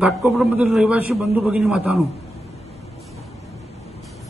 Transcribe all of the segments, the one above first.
घाटकोपरमधील रहिवासी बंधू भगिनी मातानो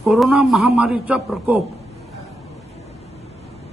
कोरोना महामारीचा प्रकोप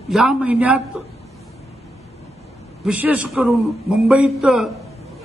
या महिन्यात विशेष करून मुंबईत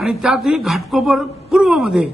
आणि त्यातही घाटकोपर पूर्वमध्ये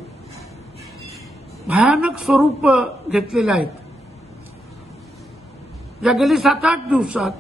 भयानक स्वरूप घेतलेले आहेत. या गेली सात आठ दिवसात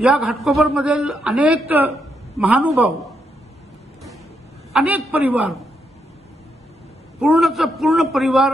या घाटकोपरमधील अनेक महानुभाव अनेक परिवार. पूर्णचा पूर्ण परिवार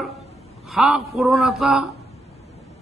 हा कोरोनाचा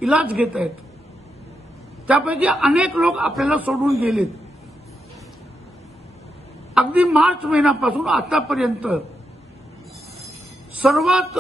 इलाज घेत आहेत. त्यापैकी अनेक लोक आपल्याला सोडून गेलेत. अगदी मार्च महिन्यापासून आतापर्यंत सर्वात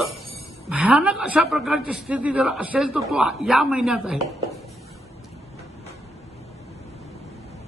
भयानक अशा प्रकारची स्थिती जर असेल तर तो या महिन्यात आहे.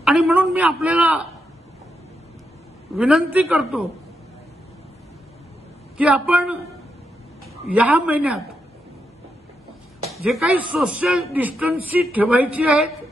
आणि म्हणून मी आपल्याला विनंती करतो की आपण या महिन्यात जे काही सोशल डिस्टन्सी ठेवायची आहेत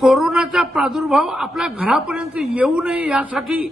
कोरोनाचा प्रादुर्भाव आपल्या घरापर्यंत येऊ नये यासाठी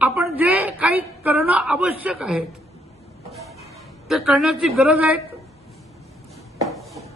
आपण जे काही करणं आवश्यक आहे ते करण्याची गरज आहे.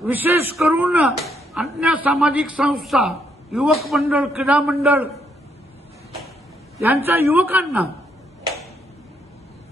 विशेष करून अन्य सामाजिक संस्था युवक मंडळ क्रीडा मंडळ यांच्या युवकांना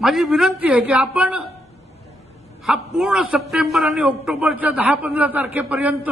माझी विनंती आहे की आपण हा पूर्ण सप्टेंबर आणि ऑक्टोबरच्या दहा पंधरा तारखेपर्यंत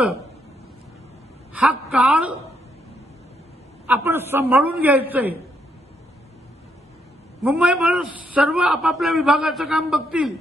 हा काळ आपण सांभाळून घ्यायचंय. मुंबईभर सर्व आपापल्या विभागाचं काम बघतील.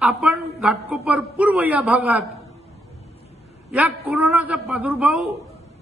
आपण घाटकोपर पूर्व या भागात या कोरोनाचा प्रादुर्भाव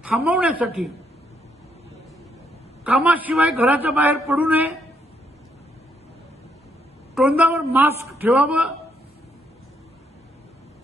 थांबवण्यासाठी कामाशिवाय घराच्या बाहेर पडू नये. तोंडावर मास्क ठेवावं.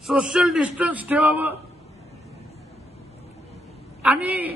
सोशल डिस्टन्स ठेवावं. आणि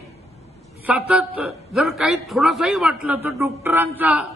सतत जर काही थोडासाही वाटलं तर डॉक्टरांचा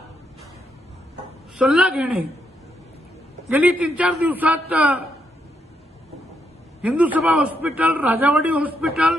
सल्ला घेणे. गेली तीन चार दिवसात हिंदू सभा हॉस्पिटल राजावाडी हॉस्पिटल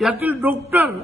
यातील डॉक्टर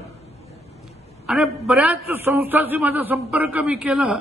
आणि बऱ्याच संस्थांशी माझा संपर्क मी केला.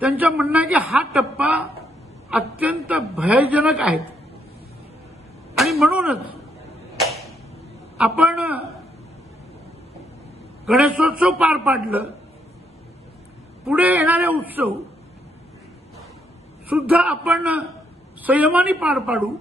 त्यांच्या म्हणणं आहे की हा टप्पा अत्यंत भयजनक आहे. आणि म्हणूनच आपण गणेशोत्सव पार पाडलं. पुढे येणारे उत्सव सुद्धा आपण संयमाने पार पाडू.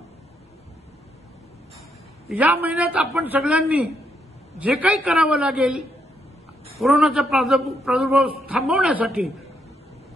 या महिन्यात आपण सगळ्यांनी जे काही करावं लागेल कोरोनाचा प्रादुर्भाव थांबवण्यासाठी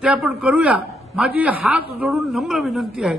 ते आपण करूया. माझी हात जोडून नम्र विनंती आहे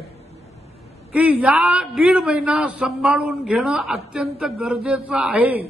की या दीड महिना सांभाळून घेणं अत्यंत गरजेचं आहे.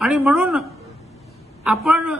आणि म्हणून आपण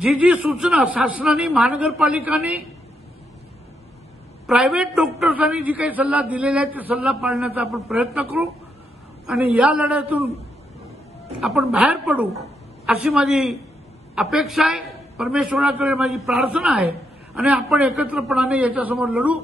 जी जी सूचना शासनाने महानगरपालिकाने प्रायव्हेट डॉक्टर्सांनी जी काही सल्ला दिलेला आहे ते सल्ला पाळण्याचा आपण प्रयत्न करू. आणि या लढ्यातून आपण बाहेर पडू अशी माझी अपेक्षा आहे. परमेश्वराकडे माझी प्रार्थना आहे. आणि आपण एकत्रपणाने याच्यासमोर लढू.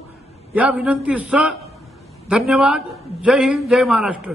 या विनंतीसह धन्यवाद. जय हिंद जय महाराष्ट्र.